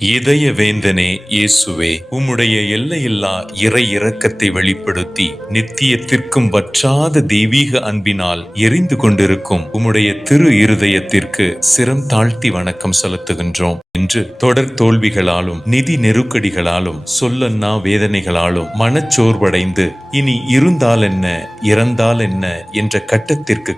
இதய வேந்தனே இயேசுவே உம்முடைய எல்லையில்லா இறை இரக்கத்தை வெளிப்படுத்தி நித்தியத்திற்கும் வற்றாத தெய்வீக அன்பினால் எரிந்து கொண்டிருக்கும் உம்முடைய திரு இருதயத்திற்கு சிரம் தாழ்த்தி வணக்கம் செலுத்துகின்றோம். என்று தொடர் தோல்விகளாலும் நிதி நெருக்கடிகளாலும் சொல்லன்னா வேதனைகளாலும் மனச்சோர்வடைந்து இனி இருந்தால் என்ன இறந்தால் என்ன என்ற கட்டத்திற்கு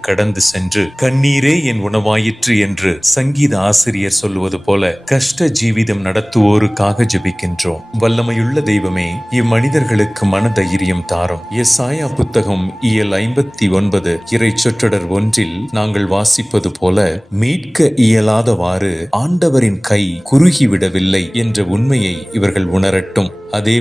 கடந்து சென்று கண்ணீரே என் உணவாயிற்று என்று சங்கீத ஆசிரியர் சொல்லுவது போல கஷ்ட ஜீவிதம் நடத்துவோருக்காக ஜெபிக்கின்றோம். வல்லமையுள்ள தெய்வமே இம்மனிதர்களுக்கு மனதைரியம் தாரும். எஸ்ஆயா புத்தகம் இயல் ஐம்பத்தி ஒன்பது இறை சொற்றொடர் ஒன்றில் நாங்கள் வாசிப்பது போல மீட்க இயலாதவாறு ஆண்டவரின் கை குறுகிவிடவில்லை என்ற உண்மையை இவர்கள் உணரட்டும். அதே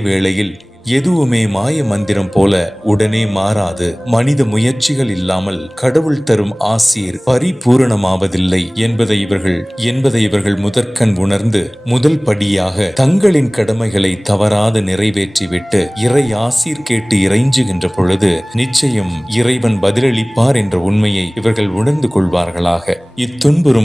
வேளையில் எதுவுமே மாய மந்திரம் போல உடனே மாறாது. மனித முயற்சிகள் இல்லாமல் கடவுள் தரும் ஆசீர் பரிபூரணமாவதில்லை என்பதை இவர்கள் என்பதை இவர்கள் முதற்கண் உணர்ந்து முதல் படியாக தங்களின் கடமைகளை தவறாது நிறைவேற்றிவிட்டு இறை ஆசீர் கேட்டு இறைஞ்சுகின்ற பொழுது நிச்சயம் இறைவன் பதிலளிப்பார் என்ற உண்மையை இவர்கள் உணர்ந்து கொள்வார்களாக. இத்துன்புறும்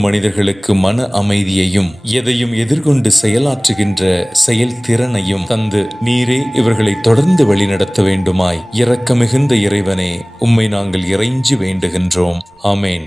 மனிதர்களுக்கு மன அமைதியையும் எதையும் எதிர்கொண்டு செயலாற்றுகின்ற செயல் திறனையும் தந்து நீரே இவர்கள் தொடர்ந்து வழிநடத்த வேண்டுமாய் இரக்கமிகுந்த இறைவனே உம்மை நாங்கள் இறைஞ்சி வேண்டுகின்றோம். ஆமேன்.